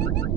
Ha ha ha!